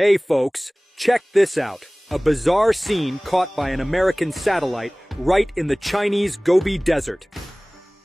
Hey folks, check this out. A bizarre scene caught by an American satellite right in the Chinese Gobi Desert.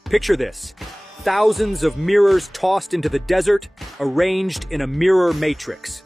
Picture this. Thousands of mirrors tossed into the desert, arranged in a mirror matrix.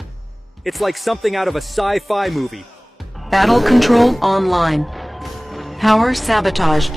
It's like something out of a sci-fi movie. Battle control online. Power sabotaged.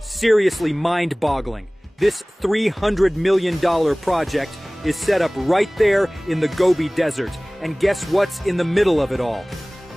Seriously mind-boggling. This $300 million project is set up right there in the Gobi Desert. And guess what's in the middle of it all?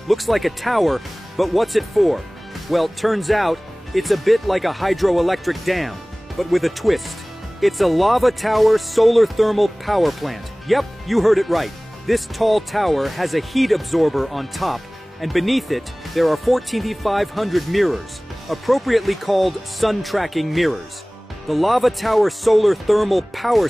Looks like a tower, but what's it for? Well, turns out it's a bit like a hydroelectric dam, but with a twist. It's a lava tower solar thermal power plant. Yep, you heard it right. This tall tower has a heat absorber on top, and beneath it, there are 14,500 mirrors, appropriately called sun tracking mirrors. The Lava Tower Solar Thermal Power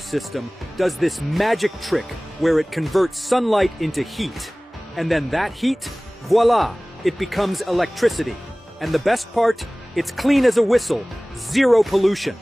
System does this magic trick where it converts sunlight into heat. And then that heat, voila, it becomes electricity. And the best part, it's clean as a whistle, zero pollution.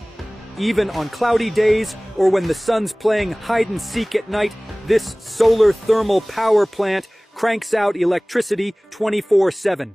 Even on cloudy days or when the sun's playing hide and seek at night, this solar thermal power plant cranks out electricity 24-7.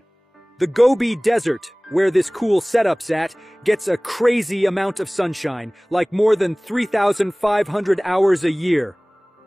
The Gobi Desert, where this cool setup's at, gets a crazy amount of sunshine, like more than 3,500 hours a year.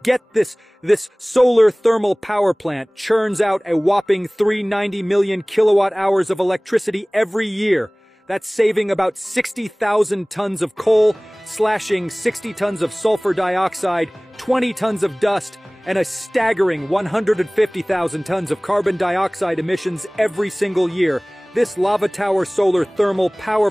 Get this, this solar thermal power plant churns out a whopping 390 million kilowatt hours of electricity every year. That's saving about 60,000 tons of coal, slashing 60 tons of sulfur dioxide, 20 tons of dust, and a staggering 150,000 tons of carbon dioxide emissions every single year. This Lava Tower Solar Thermal Power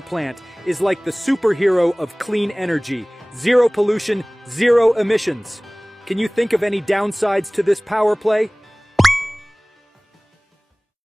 Plant is like the superhero of clean energy. Zero pollution, zero emissions. Can you think of any downsides to this power play?